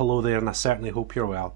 hello there, and I certainly hope you're well.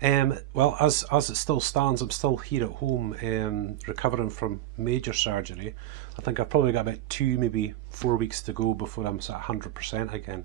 Um, well, as as it still stands, I'm still here at home, um, recovering from major surgery. I think I've probably got about two, maybe four weeks to go before I'm at 100% again.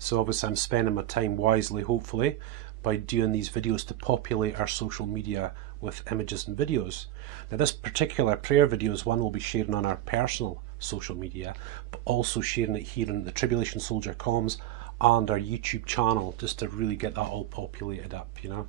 So obviously, I'm spending my time wisely, hopefully, by doing these videos to populate our social media with images and videos. Now, this particular prayer video is one we'll be sharing on our personal social media, but also sharing it here in the Tribulation Soldier comms and our YouTube channel just to really get that all populated up, you know.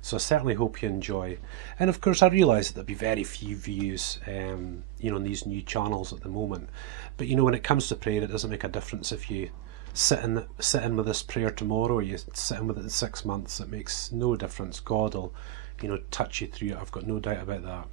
So I certainly hope you enjoy. And of course, I realise that there'll be very few views, um, you know, on these new channels at the moment. But you know, when it comes to prayer, it doesn't make a difference if you sit in, sit in with this prayer tomorrow or you sit in with it in six months. It makes no difference. God will, you know, touch you through it. I've got no doubt about that.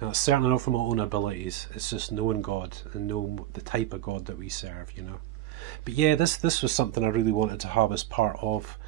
And it's certainly not from my own abilities. It's just knowing God and knowing the type of God that we serve, you know. But yeah, this this was something I really wanted to have as part of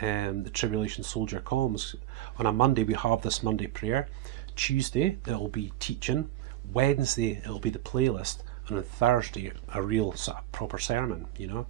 um, the Tribulation Soldier comms. On a Monday, we have this Monday prayer. Tuesday, it'll be teaching. Wednesday, it'll be the playlist. And on Thursday, a real sort of proper sermon, you know.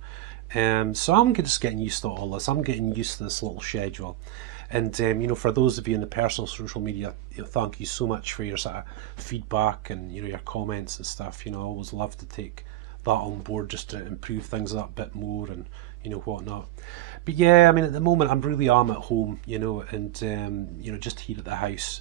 Um, so I'm just getting used to all this. I'm getting used to this little schedule. And um, you know, for those of you in the personal social media, you know, thank you so much for your sort of feedback and you know your comments and stuff. You know, I always love to take that on board just to improve things that bit more and you know whatnot. But yeah, I mean, at the moment, I'm really am at home, you know, and um, you know, just here at the house.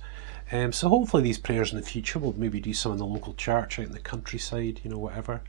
Um, so hopefully, these prayers in the future will maybe do some in the local church out in the countryside, you know, whatever.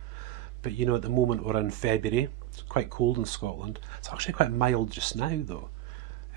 But you know, at the moment, we're in February. It's quite cold in Scotland. It's actually quite mild just now, though.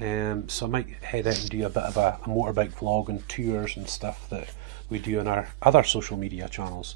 Um, so I might head out and do a bit of a, a motorbike vlog and tours and stuff that we do on our other social media channels.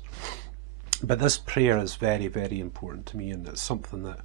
But this prayer is very, very important to me, and it's something that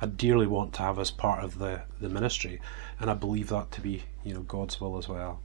I dearly want to have as part of the, the ministry, and I believe that to be you know God's will as well.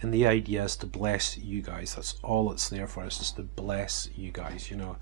And the idea is to bless you guys. That's all it's there for. It's just to bless you guys, you know.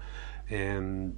Um,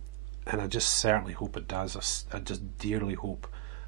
and I just certainly hope it does. I, I just dearly hope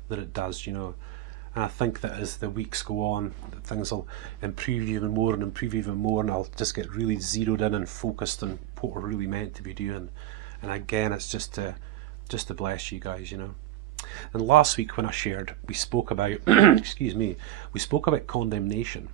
that it does, you know. And I think that as the weeks go on, things will improve even more and improve even more, and I'll just get really zeroed in and focused on what we're really meant to be doing. And again, it's just to just to bless you guys, you know. And last week when I shared, we spoke about, excuse me, we spoke about condemnation.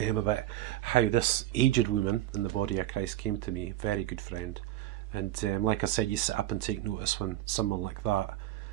Um, about how this aged woman in the body of Christ came to me, very good friend. And um, like I said, you sit up and take notice when someone like that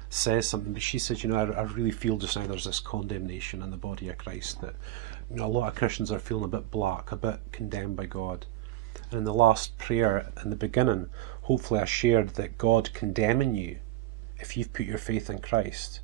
says something. But she says, you know, I, I really feel just now there's this condemnation in the body of Christ that you know a lot of Christians are feeling a bit black, a bit condemned by God. And in the last prayer in the beginning, hopefully I shared that God condemning you if you've put your faith in Christ.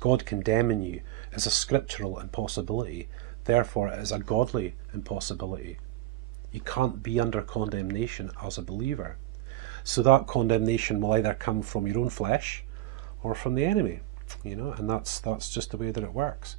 God condemning you is a scriptural impossibility, therefore, it is a godly impossibility. You can't be under condemnation as a believer. So that condemnation will either come from your own flesh or from the enemy, you know, and that's that's just the way that it works.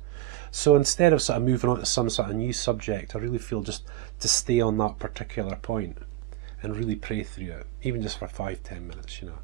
So instead of sort of moving on to some sort of new subject, I really feel just to stay on that particular point and really pray through it, even just for five, ten minutes, you know.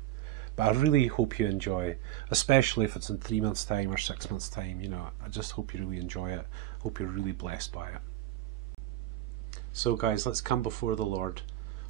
But I really hope you enjoy, especially if it's in three months' time or six months' time. You know, I just hope you really enjoy it. Hope you're really blessed by it. So, guys, let's come before the Lord.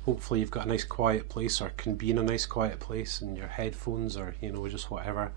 Hopefully, you've got a nice quiet place, or can be in a nice quiet place, and your headphones, or you know, just whatever.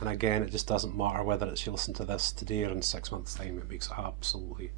And again, it just doesn't matter whether it's you listen to this today or in six months' time. It makes absolutely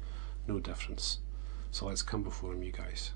no difference. So let's come before Him, you guys.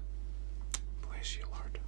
Bless you, Lord.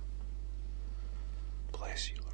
Bless you. Lord,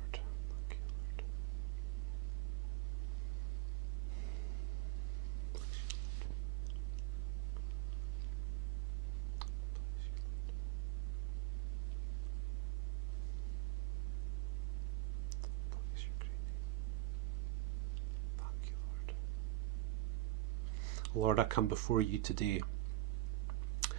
I come before you today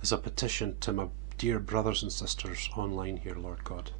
as a petition to my dear brothers and sisters online here, Lord God,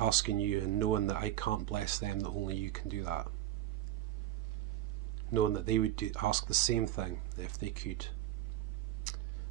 asking you and knowing that I can't bless them, that only you can do that. Knowing that they would do, ask the same thing if they could.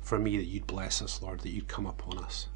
For me, that you'd bless us, Lord, that you'd come upon us.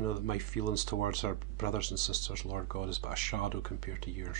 I know that my feelings towards our brothers and sisters, Lord God, is but a shadow compared to yours.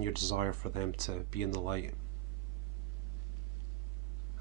Your desire for them to be in the light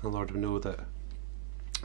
And Lord, we know that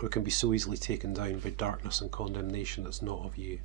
we can be so easily taken down by darkness and condemnation that's not of you.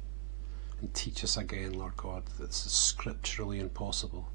And teach us again, Lord God, that this is scripturally impossible.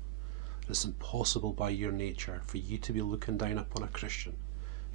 It's impossible by your nature for you to be looking down upon a Christian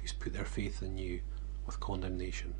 who's put their faith in you with condemnation.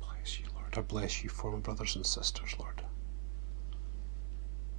Bless you, Lord. I bless you for my brothers and sisters, Lord.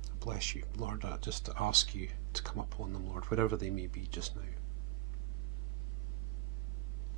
I bless you, Lord. I just ask you to come upon them, Lord, wherever they may be just now.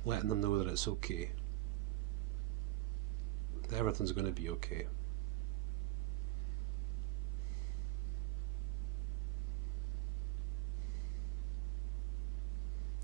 Letting them know that it's okay. That everything's going to be okay.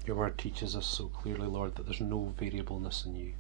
Your word teaches us so clearly, Lord, that there's no variableness in you.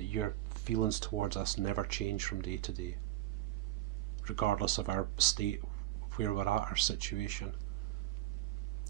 That your feelings towards us never change from day to day, regardless of our state, where we're at, our situation.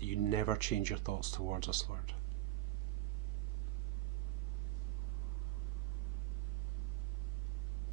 You never change your thoughts towards us, Lord.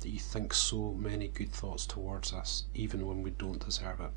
That you think so many good thoughts towards us, even when we don't deserve it.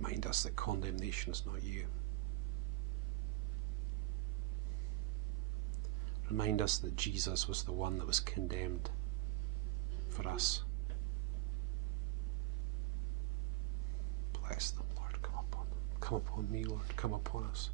remind us that condemnation is not you. Remind us that Jesus was the one that was condemned for us. Bless them, Lord. Come upon them. Come upon me, Lord. Come upon us.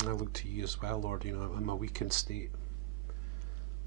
And I look to you as well, Lord, you know, I'm in my weakened state,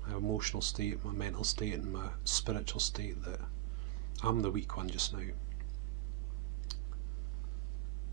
my emotional state, my mental state, and my spiritual state that I'm the weak one just now.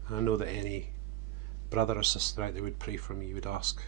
And I know that any brother or sister out there would pray for me, you would ask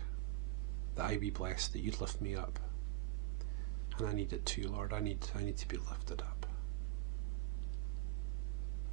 that I be blessed, that you'd lift me up. And I need it too, Lord. I need I need to be lifted up.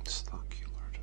Just thank you, Lord.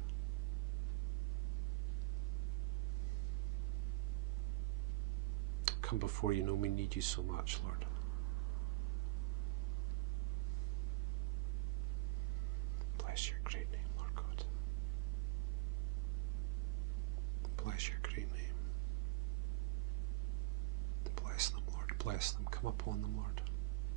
Come before you know we need you so much, Lord.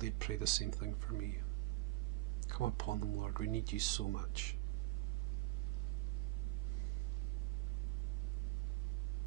They'd pray the same thing for me. Come upon them, Lord. We need you so much.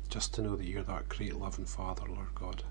Just to know that you're that great loving Father, Lord God,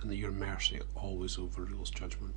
and that your mercy always overrules judgment.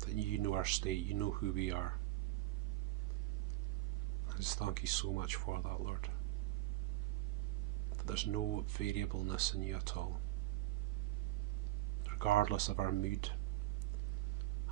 That you know our state, you know who we are. I just thank you so much for that, Lord. That there's no variableness in you at all regardless of our mood,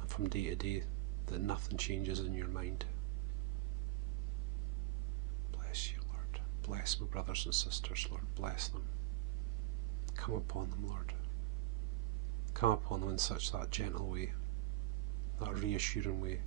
and from day to day, that nothing changes in your mind. Bless you, Lord. Bless my brothers and sisters, Lord. Bless them. Come upon them, Lord. Come upon them in such that gentle way, that reassuring way,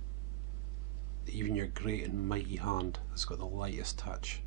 even your great and mighty hand has got the lightest touch.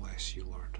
Bless you, Lord.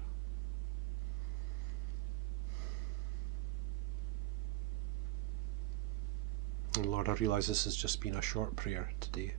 And Lord, I realise this has just been a short prayer today.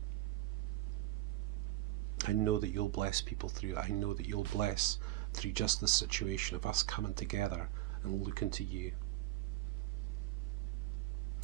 I know that you'll bless people through it. I know that you'll bless through just this situation of us coming together and looking to you.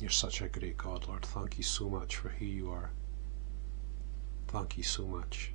You're such a great God, Lord. Thank you so much for who you are. Thank you so much.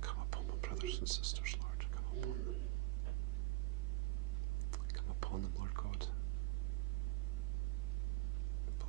Come upon my brothers and sisters, Lord. Come upon them. Come upon them, Lord God.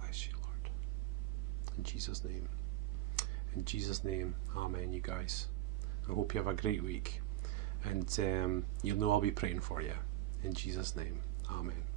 Bless you, Lord. In Jesus' name. In Jesus' name, Amen, you guys. I hope you have a great week. And um, you'll know I'll be praying for you. In Jesus' name, Amen.